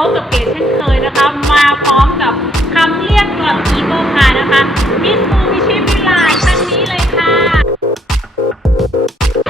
พบกับเกดเช่นเคยนะคะ มาพร้อมกับคำเรียกกล่อมอีโก้คานะคะมิสซูมิชิมิลาคันนี้เลยค่ะ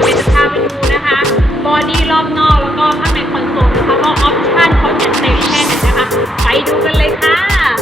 เดี๋ยวจะพาไปดูนะคะบอดี้รอบนอกแล้วก็ข้างในคอนโซลนะคะว่าออปชั่นเขาจะเต็มแค่ไหนนะคะ ไปดูกันเลยค่ะ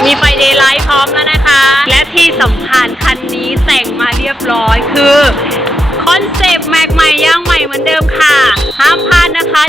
มีไฟเดย์ไลท์พร้อมแล้วนะคะ และที่สำคัญคันนี้แต่งมาเรียบร้อยคือคอนเซปต์แม็กใหม่ย่างใหม่เหมือนเดิมค่ะห้าม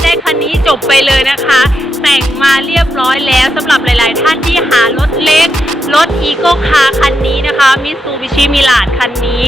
ได้คันนี้จบไปเลยนะคะ แต่งมาเรียบร้อยแล้วสำหรับหลาย ๆ ท่านที่หารถเล็ก รถอีโก้คาคันนี้นะคะมิซูบิชิมิลาดคันนี้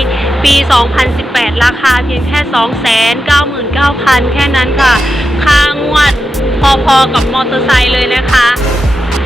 ปี 2018 ราคาเพียงแค่ 299,000 แค่นั้นค่ะ ค่างวดพอ ๆ กับมอเตอร์ไซค์เลยนะคะ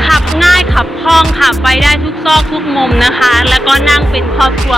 ขับง่ายขับคล่องขับไปได้ทุกซอกทุกมุมนะคะ แล้วก็นั่งเป็นครอบครัว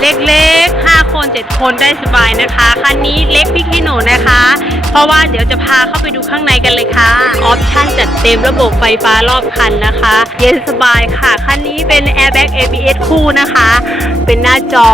เล็กๆ5ค 7 คนได้สบายนะคะ คันนี้เล็กพี่ขี้หนูนะคะ เพราะว่าเดี๋ยวจะพาเข้าไปดูข้างในกันเลยค่ะ ออปชั่นจัดเต็มระบบไฟฟ้ารอบคันนะคะ เย็นสบายค่ะ คันนี้เป็น Airbag ABS คู่นะคะ เป็นหน้าจอ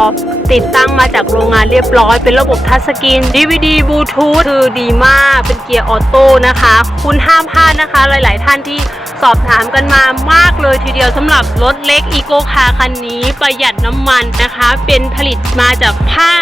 ติดตั้งมาจากโรงงานเรียบร้อย เป็นระบบทัชสกรีน DVD บลูทูธคือดีมาก เป็นเกียร์ออโต้นะคะ คุณห้ามพลาดนะคะ หลาย ๆ ท่านที่ สอบถามกันมามากเลยทีเดียวสำหรับรถเล็กอีโกคาคันนี้ประหยัดน้ำมันนะคะ เป็นผลิตมาจากผ้า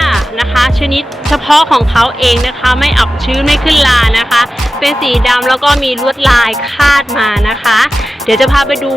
นะคะ ชนิดเฉพาะของเขาเองนะคะ ไม่อับชื้นไม่ขึ้นลานะคะ เป็นสีดำแล้วก็มีลวดลายคาดมานะคะ เดี๋ยวจะพาไปดู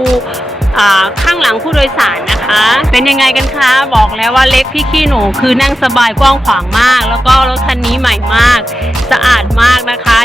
ข้างหลังผู้โดยสารนะคะ เป็นยังไงกันคะ บอกแล้วว่าเล็กพี่ขี้หนูคือนั่งสบายกว้างขวางมาก แล้วก็รถคันนี้ใหม่มาก สะอาดมากนะคะ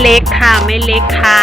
เล็กค่ะไม่เล็กค่ะ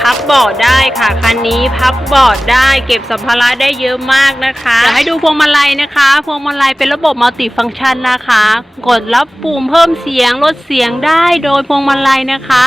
พับเบาะได้ค่ะคันนี้พับเบาะได้เก็บสัมภาระได้เยอะมากนะคะเดี๋ยวให้ดูพวงมาลัยนะคะ พวงมาลัยเป็นระบบมัลติฟังก์ชันนะคะ กดรับปุ่มเพิ่มเสียงลดเสียงได้โดยพวงมาลัยนะคะ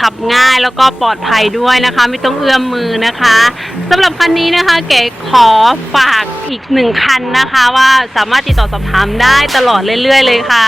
ขับง่ายแล้วก็ปลอดภัยด้วยนะคะ ไม่ต้องเอื้อมมือนะคะสำหรับคันนี้นะคะ เก๋ขอฝากอีกหนึ่งคันนะคะ ว่าสามารถติดต่อสอบถามได้ตลอดเรื่อยๆ เลยค่ะ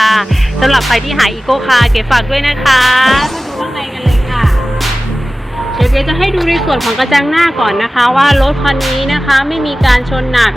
สำหรับใครที่หาอีโก้คาร์เก๋ฝากด้วยนะคะมาดูข้างในกันเลยค่ะ เดี๋ยวเจ๊จะให้ดูในส่วนของกระจังหน้าก่อนนะคะ ว่ารถคันนี้นะคะ ไม่มีการชนหนัก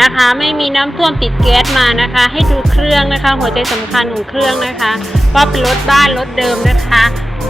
นะคะ ไม่มีน้ำท่วมติดแก๊สมานะคะ ให้ดูเครื่องนะคะ หัวใจสำคัญของเครื่องนะคะว่าเป็นรถบ้านรถเดิมนะคะ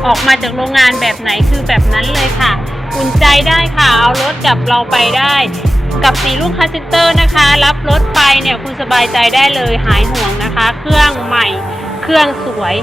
ออกมาจากโรงงานแบบไหนคือแบบนั้นเลยค่ะอุ่นใจได้ค่ะเอารถกับเราไปได้กับสีลูกคัสเซนเตอร์นะคะ รับรถไปเนี่ยคุณสบายใจได้เลยหายห่วงนะคะ เครื่องใหม่ เครื่องสวย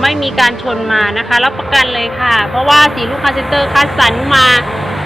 ไม่มีการชนมานะคะ รับประกันเลยค่ะ เพราะว่าสีลูกคาเซนเตอร์คัดสรรมา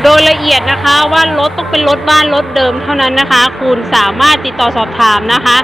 โดยละเอียดนะคะว่ารถต้องเป็นรถบ้านรถเดิมเท่านั้นนะคะ คุณสามารถติดต่อสอบถามนะคะ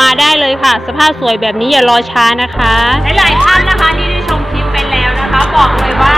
มาได้เลยค่ะ สภาพสวยแบบนี้อย่ารอช้านะคะ หลายๆท่านนะคะที่ได้ชมคลิปไปแล้วนะคะ บอกเลยว่า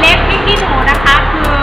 เล็กพริกขี้หนูนะคะ คือ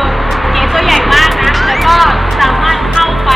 เก๋ตัวใหญ่มากนะแล้วก็สามารถเข้าไป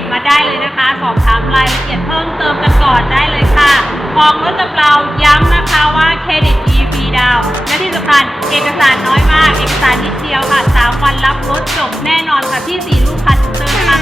จมาได้เลยนะคะ สอบถามรายละเอียดเพิ่มเติมกันก่อนได้เลยค่ะออกรถกับเราย้ำนะคะว่าเครดิตดีฟรีดาวน์และที่สำคัญเอกสารน้อยมาก เอกสารนิดเดียวค่ะ 3 วันรับรถจบแน่นอนค่ะที่4ลูกคัสเตอร์นะคะ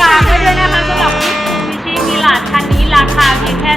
ฝากไว้ด้วยนะคะสำหรับมิซูบิชิมิลาดคันนี้ราคาเพียงแค่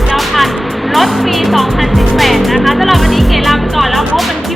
299,000รถปี2018 นะคะสำหรับวันนี้เกลาไปก่อนแล้วพบกันคลิป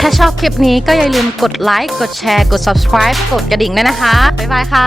ถ้าชอบคลิปนี้ก็อย่าลืมกดไลค์กดแชร์ กด subscribe กดกระดิ่งด้วยนะคะ บ๊ายบายค่ะ